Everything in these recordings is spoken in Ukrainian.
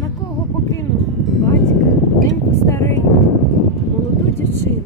На кого покинув батька, неньку стареньку, молоду дівчину?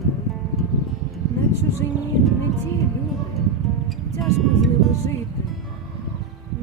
На чужині не ті люди, тяжко з ними жити.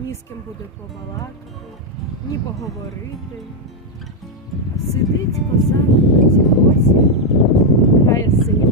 Ні з ким буде побалакати, ні поговорити. А сидить козак на тімоті, грає синє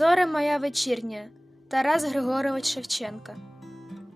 Зоре моя вечірня, Тарас Григорович Шевченка.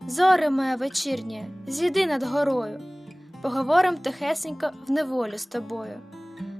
Зоре моя вечірня, зійди над горою, поговорим тихесенько в неволю з тобою.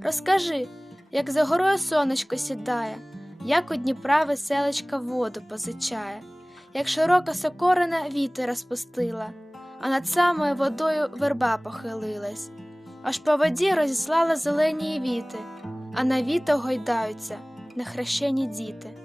Розкажи, як за горою сонечко сідає, як у Дніпра веселечка воду позичає, як широка сокорина вітер розпустила, а над самою водою верба похилилась, аж по воді розіслала зелені віти, а на віто гойдаються нехрещені діти.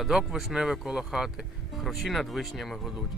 Садок вишневий коло хати, хрущі над вишнями гудуть.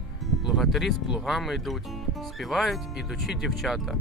Плугатарі з плугами йдуть, співають ідучі дівчата,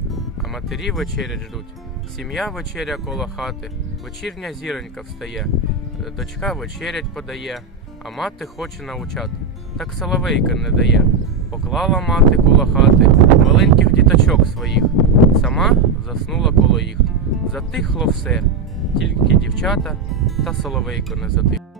а матері вечерять ждуть. Сім'я вечеря коло хати, вечірня зіронька встає, дочка вечерять подає, а мати хоче научати. Так соловейка не дає. Поклала мати коло хати маленьких діточок своїх, сама заснула коло їх. Затихло все, тільки дівчата та соловейко не затих.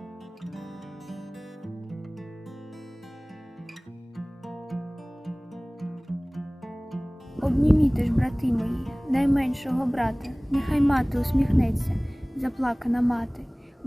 Обніміте ж, брати мої, найменшого брата, нехай мати усміхнеться, заплакана мати,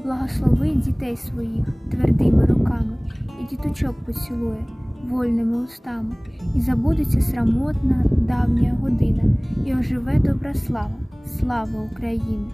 благословить дітей своїх твердими руками, і діточок поцілує вольними устами, і забудеться срамотна давня година, і оживе добра слава, слава України,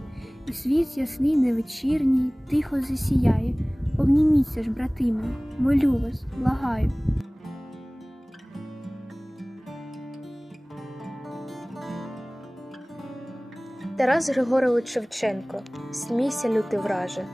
і світ ясний невечірній, тихо засіяє. Обніміться ж, брати мої, молю вас, благаю. Тарас Григорович Шевченко, смійся, лютий враже,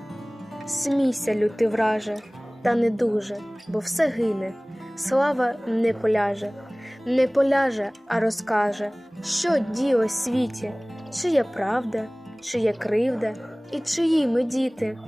смійся, лютий враже, та не дуже, бо все гине, слава не поляже, не поляже, а розкаже, що діло світі, чия правда, чия кривда і чиї ми діти.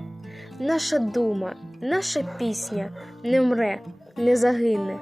Наша дума, наша пісня не мре, не загине.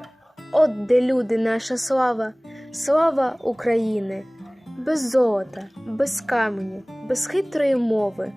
От де люди, наша слава, слава України без золота, без каменю, без хитрої мови,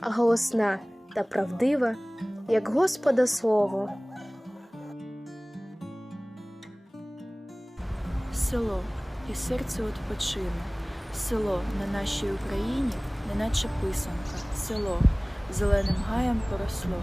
а голосна та правдива, як Господа слово. Село і серце відпочине, село на нашій Україні, неначе писанка, село зеленим гаєм поросло,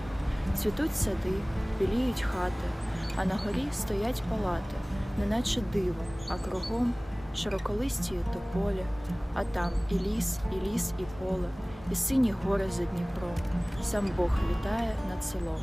цвітуть сади, біліють хати, а на горі стоять палати, неначе диво, а кругом широколисті тополі, а там і ліс, і ліс, і поле, і сині гори за Дніпром. Сам Бог вітає над селом.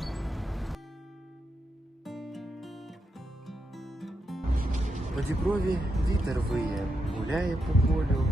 По діброві вітер виє, гуляє по полю,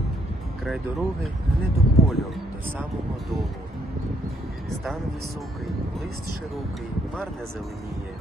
край дороги гне до полю, до самого долу. Стан високий, лист широкий, марне зеленіє,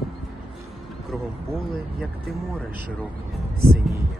кругом поле, як те море широке, синіє.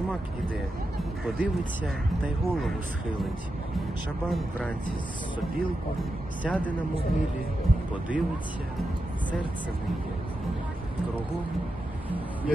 Шумак іде, подивиться та й голову схилить. Шабан вранці з сопілком сяде на могилі, подивиться, серце ниє. Кругом Ні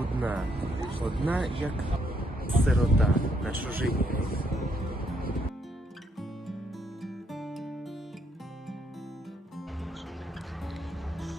Одна, одна, як сирота на чужині.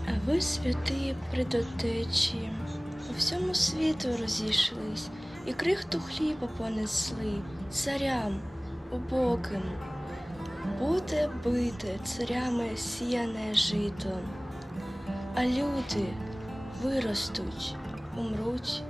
А ви святиє предотечі, всьому світу розійшлись, і крихту хліба понесли царям убогим. Буде бите царями сіяне жито, а люди виростуть, умруть,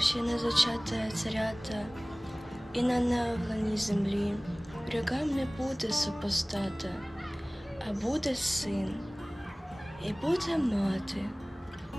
ще не зачате царята, і на неовленій землі врагам не буде супостата, а буде син, і буде мати,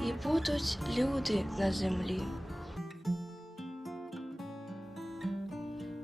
і будуть люди на землі.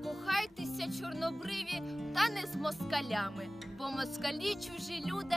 Кохайтеся, чорнобриві, та не з москалями, бо москалі чужі люди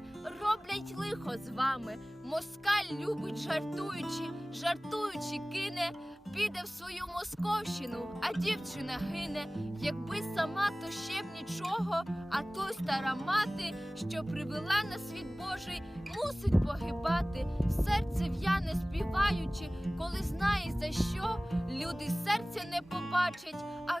роблять лихо з вами. Москаль любить жартуючи, жартуючи кине, піде в свою московщину, а дівчина гине. Якби сама, то ще б нічого, а то стара мати, що привела на світ Божий, мусить погибати. Серце в'яне співаючи, коли знає за що, люди серця не побачать, а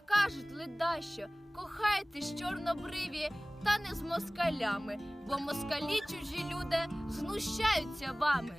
кажуть ледащо, кохайтесь чорнобриві, та не з москалями, бо москалі чужі люди знущаються вами.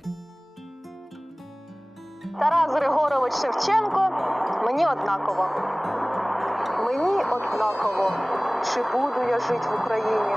Тарас Григорович Шевченко мені однаково. Мені однаково, чи буду я жити в Україні,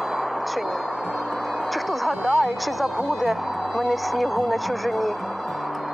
чи ні. Чи хто згадає, чи забуде мене в снігу на чужині.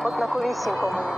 Однаковісінько мені.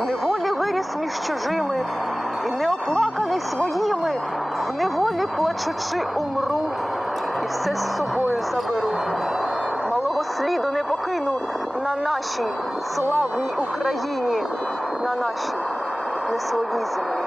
В неволі виріс між чужими, і неоплаканий своїми, в неволі плачучи умру, і все з собою заберу свого сліду не покину на нашій славній Україні, на нашій не землі.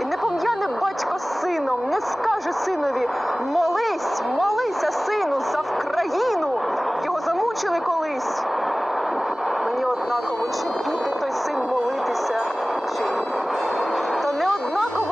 І не пом'яне батько сином, не скаже синові молись, молися, сину, за Вкраїну. Його замучили колись. Мені однаково, чи буде той син молитися, чи ні. Та не однаково.